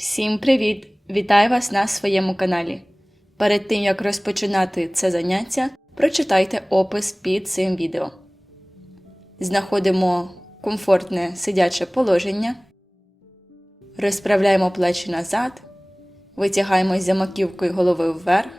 Всім привіт! Вітаю вас на своєму каналі. Перед тим як розпочинати це заняття, прочитайте опис під цим відео. Знаходимо комфортне сидяче положення, розправляємо плечі назад, витягаємось за маківкою голови вверх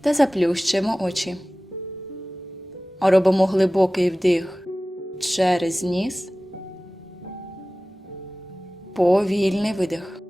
та заплющуємо очі. Робимо глибокий вдих через ніс, повільний видих.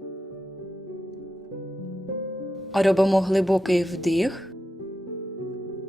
Робимо глибокий вдих.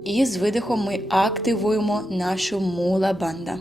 І з видихом ми активуємо нашу мула банда.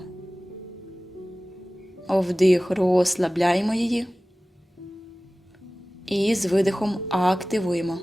Вдих розслабляємо її. І з видихом активуємо.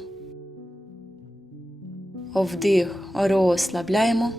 Вдих розслабляємо.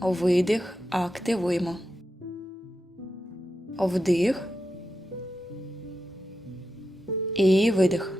Видих активуємо. Вдих. І видих.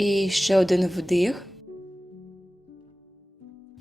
І ще один вдих.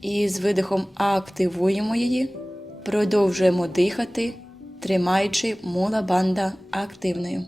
І з видихом активуємо її. Продовжуємо дихати, тримаючи мула банда активною.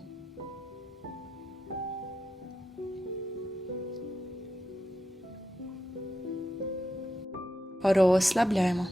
Розслабляємо.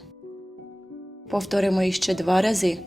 Повторимо іще два рази.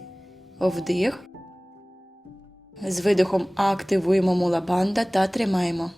Вдих. З видихом активуємо мула банда та тримаємо.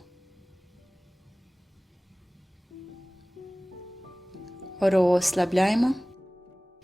Розслабляємо.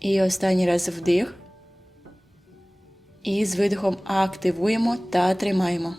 І останній раз вдих. І з видихом активуємо та тримаємо.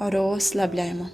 Розслабляємо.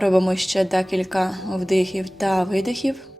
Робимо ще декілька вдихів та видихів.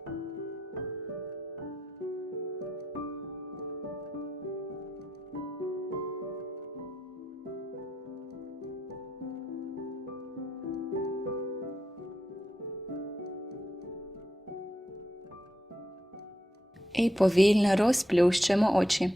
Повільно розплющимо очі.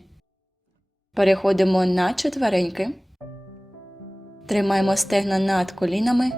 Переходимо на четвереньки. Тримаємо стегна над колінами,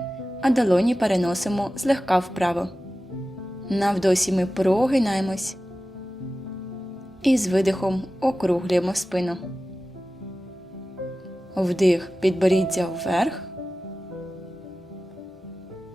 а долоні переносимо злегка вправо. На вдосі ми прогинаємось. І з видихом округлюємо спину. Вдих підборіддя вверх.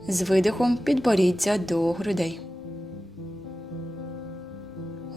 З видихом підборіддя до грудей.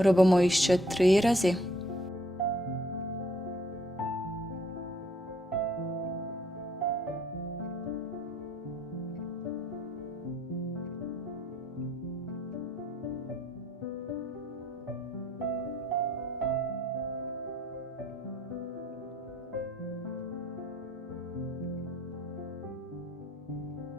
Робимо іще три рази.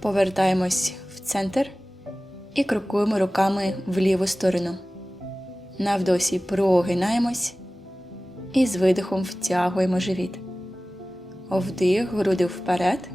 Повертаємось в центр і крокуємо руками в ліву сторону. На вдосі прогинаємось і з видихом втягуємо живіт. Вдих, груди вперед.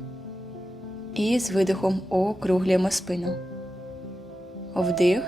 І з видихом округлюємо спину. Вдих.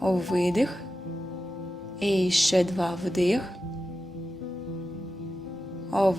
Видих. І ще два вдих.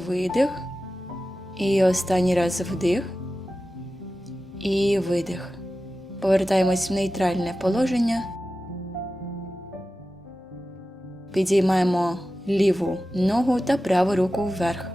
Видих. І останній раз вдих. І видих. Повертаємось в нейтральне положення. Підіймаємо ліву ногу та праву руку вверх.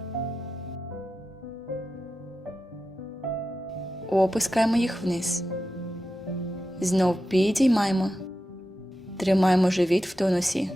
Опускаємо їх вниз. Знов підіймаємо. Тримаємо живіт в тонусі.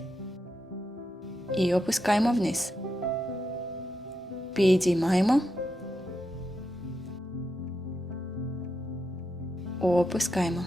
І опускаємо вниз. Підіймаємо. Опускаємо.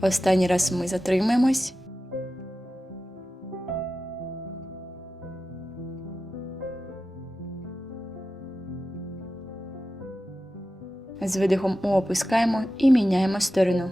Останній раз ми затримаємось. З видихом опускаємо і міняємо сторону.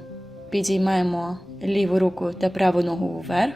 Підіймаємо ліву руку та праву ногу вверх.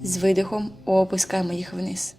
З видихом опускаємо їх вниз.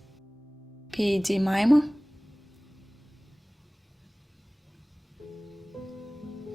Підіймаємо.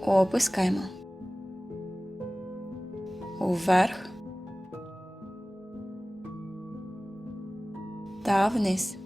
Опускаємо. Вверх. Та вниз.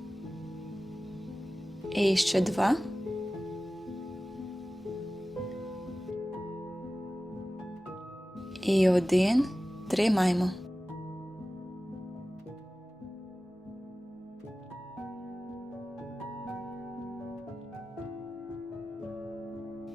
І ще два. І один. Тримаємо.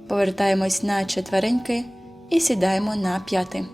Повертаємось на четвереньки і сідаємо на п'яти.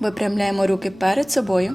Випрямляємо руки перед собою.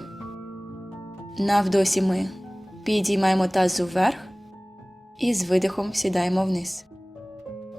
На вдосі ми підіймаємо таз вверх і з видихом сідаємо вниз.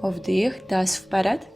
Вдих, таз вперед.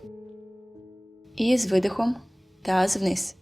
І з видихом таз вниз.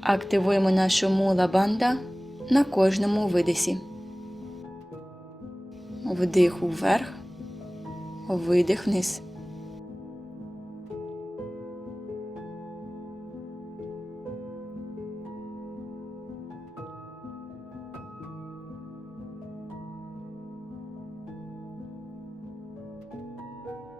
Активуємо нашу мула банда на кожному видисі. Вдих вверх, видих вниз.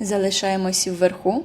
Залишаємось вверху,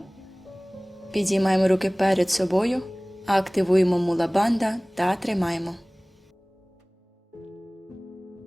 підіймаємо руки перед собою, активуємо мулабанда та тримаємо.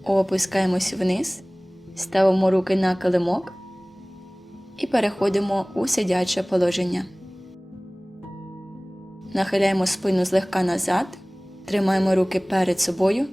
Опускаємось вниз, ставимо руки на килимок і переходимо у сидяче положення. Нахиляємо спину злегка назад, тримаємо руки перед собою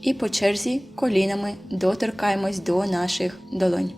і по черзі колінами доторкаємось до наших долонь.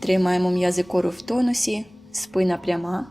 Тримаємо м'язи кору в тонусі, спина пряма,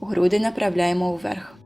груди направляємо вверх.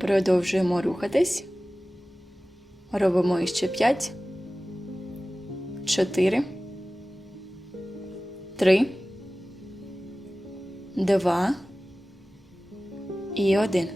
Продовжуємо рухатись. Робимо іще 5, 4, 3, 2 і 1.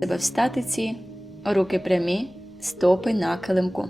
Себе в статиці, руки прямі, стопи на килимку.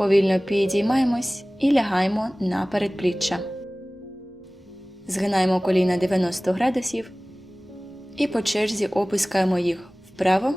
Повільно підіймаємось і лягаємо на передпліччя. Згинаємо коліна 90 градусів і по черзі опускаємо їх вправо,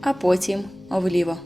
а потім вліво.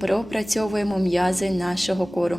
Пропрацьовуємо м'язи нашого кору.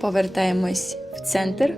Повертаємось в центр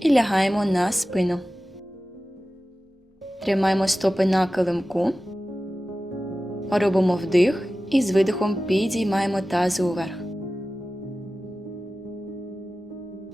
і лягаємо на спину. Тримаємо стопи на килимку. Робимо вдих і з видихом підіймаємо таз уверх.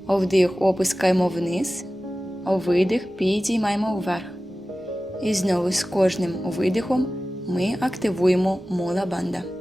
Вдих опускаємо вниз, видих підіймаємо вверх. І знову з кожним видихом ми активуємо мула банда.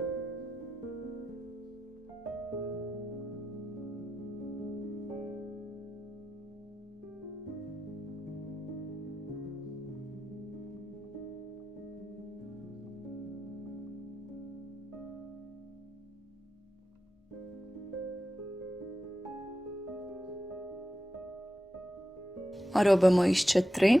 Робимо іще три,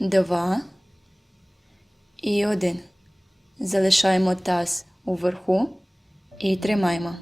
два і один. Залишаємо таз уверху і тримаємо.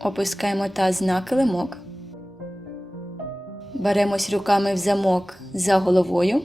Опускаємо таз на килимок. Беремось руками в замок за головою.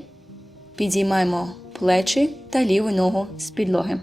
Підіймаємо плечі та ліву ногу з підлоги.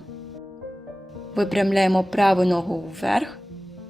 Випрямляємо праву ногу вверх,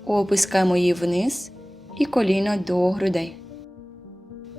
опускаємо її вниз і коліно до грудей.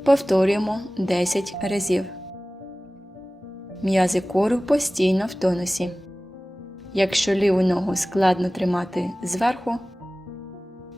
Повторюємо 10 разів. М'язи кору постійно в тонусі. Якщо ліву ногу складно тримати зверху,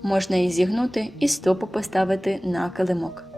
можна її зігнути і стопу поставити на килимок.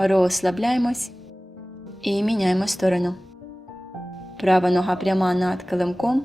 Розслабляємось і міняємо сторону. Права нога пряма над килимком,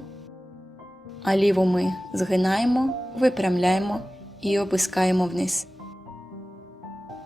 а ліву ми згинаємо, випрямляємо і опускаємо вниз.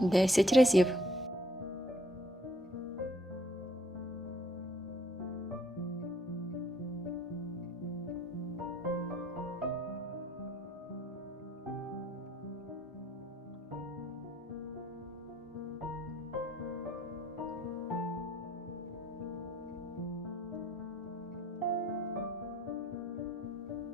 10 разів.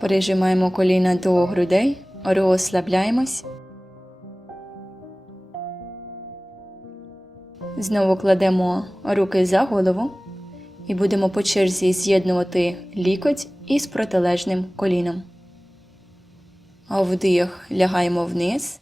Прижимаємо коліна до грудей, розслабляємось. Знову кладемо руки за голову і будемо по черзі з'єднувати лікоть із протилежним коліном. Вдих лягаємо вниз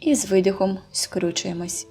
і з видихом скручуємось.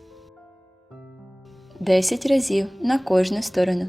10 разів на кожну сторону.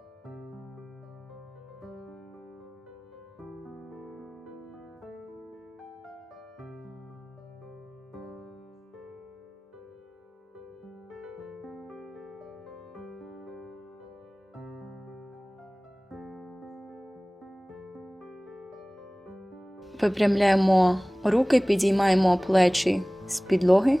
Випрямляємо руки, підіймаємо плечі з підлоги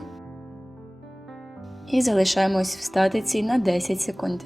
і залишаємось в статиці на 10 секунд.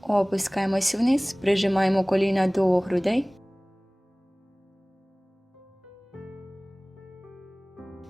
Опускаємось вниз, прижимаємо коліна до грудей.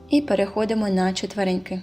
І переходимо на четвереньки.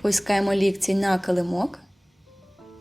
Опускаємо лікці на килимок,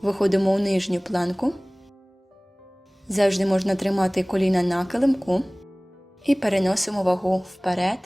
виходимо у нижню планку. Завжди можна тримати коліна на килимку і переносимо вагу вперед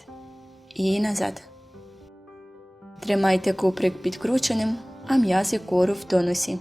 і назад. Тримайте куприк підкрученим, а м'язи кору в тонусі.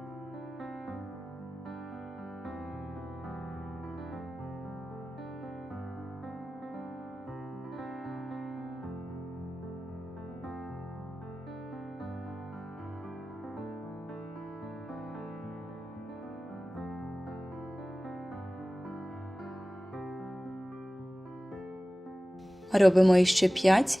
Робимо іще 5,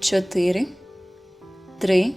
4, 3,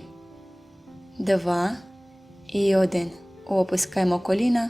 2 і 1. Опускаємо коліна,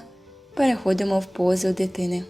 переходимо в позу дитини.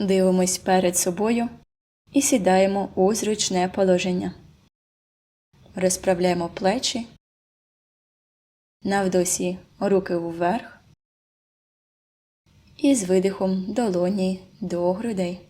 Дивимось перед собою і сідаємо у зручне положення. Розправляємо плечі. На вдосі руки вверх. І з видихом долоні до грудей.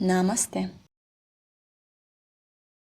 Намасте.